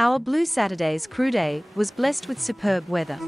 Our Blue Saturdays crew day was blessed with superb weather.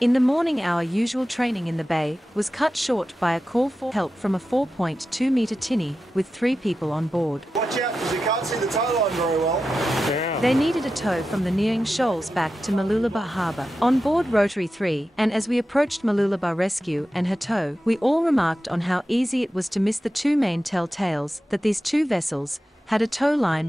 In the morning, our usual training in the bay was cut short by a call for help from a 4.2 metre tinny with three people on board. Watch out because you can't see the tow line very well. They needed a tow from the Gneering Shoals back to Mooloolaba Harbour. On board Rotary 3, and as we approached Mooloolaba Rescue and her tow, we all remarked on how easy it was to miss the two main telltales that these two vessels had a tow line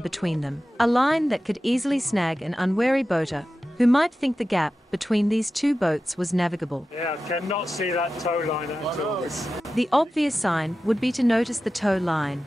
between them. A line that could easily snag an unwary boater who might think the gap between these two boats was navigable. Yeah, cannot see that tow line at all. The obvious sign would be to notice the tow line,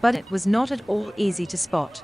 but it was not at all easy to spot.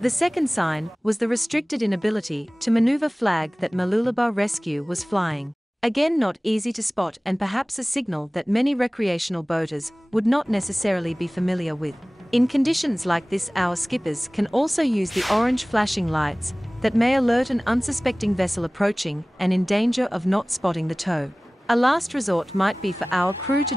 The second sign was the restricted inability to maneuver flag that Mooloolaba Rescue was flying. Again, not easy to spot and perhaps a signal that many recreational boaters would not necessarily be familiar with. In conditions like this, our skippers can also use the orange flashing lights that may alert an unsuspecting vessel approaching and in danger of not spotting the tow. A last resort might be for our crew to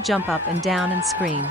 jump up and down and scream.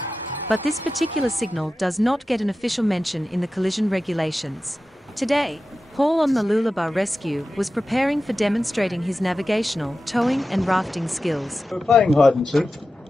But this particular signal does not get an official mention in the collision regulations. Today, Paul on Mooloolaba Rescue was preparing for demonstrating his navigational, towing and rafting skills. We're playing hide and seek,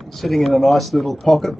sitting in a nice little pocket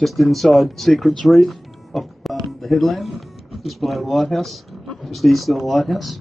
just inside Secrets Reef off um, the headland, just below the lighthouse, just east of the lighthouse.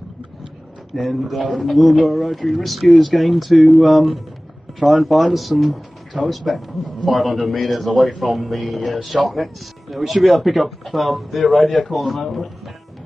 And um, Mooloolaba Rotary Rescue is going to um, try and find us and tow us back. 500 metres away from the uh, shark nets. Yeah, we should be able to pick up um, their radio call moment.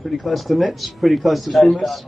Pretty close to nets, pretty close to swimmers.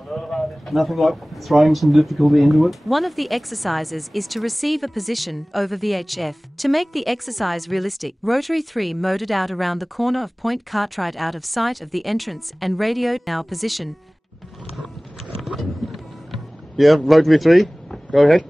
Nothing like throwing some difficulty into it. One of the exercises is to receive a position over VHF. To make the exercise realistic, Rotary 3 motored out around the corner of Point Cartwright out of sight of the entrance and radioed our position. Yeah, Rotary 3, go ahead.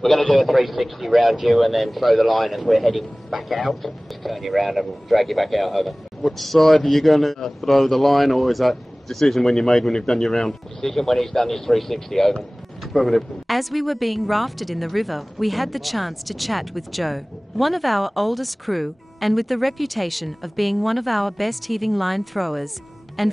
We're going to do a 360 round you and then throw the line as we're heading back out. Just turn you around and we'll drag you back out over. Which side are you going to throw the line, or is that decision when you made when you've done your round? Decision when he's done his 360 over. Affirmative. As we were being rafted in the river, we had the chance to chat with Joe, one of our oldest crew, and with the reputation of being one of our best heaving line throwers and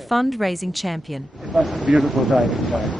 fundraising champion. Beautiful day today.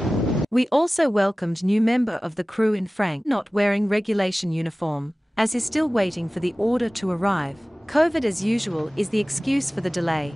We also welcomed new member of the crew in Frank, not wearing regulation uniform, as he's still waiting for the order to arrive. COVID as usual is the excuse for the delay.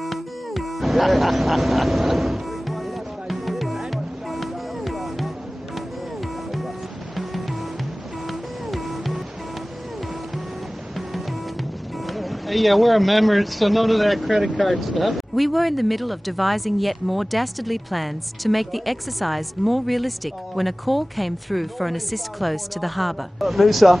Yeah, we're a member, so none of that credit card stuff. We were in the middle of devising yet more dastardly plans to make the exercise more realistic when a call came through for an assist close to the harbour. Noosa,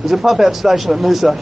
there's a pump out station at Noosa.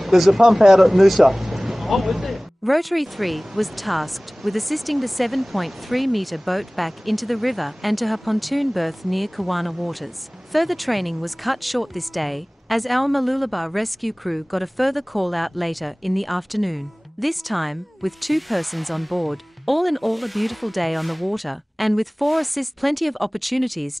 There's a pump out at Noosa. Rotary 3 was tasked with assisting the 7.3 metre boat back into the river and to her pontoon berth near Kawana Waters. Further training was cut short this day, as our Mooloolaba rescue crew got a further call out later in the afternoon. This time, with two persons on board, all in all a beautiful day on the water, and with four assists plenty of opportunities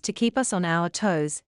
to keep us on our toes,